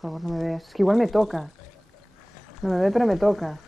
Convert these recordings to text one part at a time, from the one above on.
Por favor, no me veas. Es que igual me toca. No me ve, pero me toca.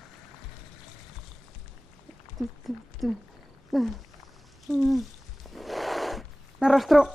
Me arrastró.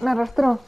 Me arrastró.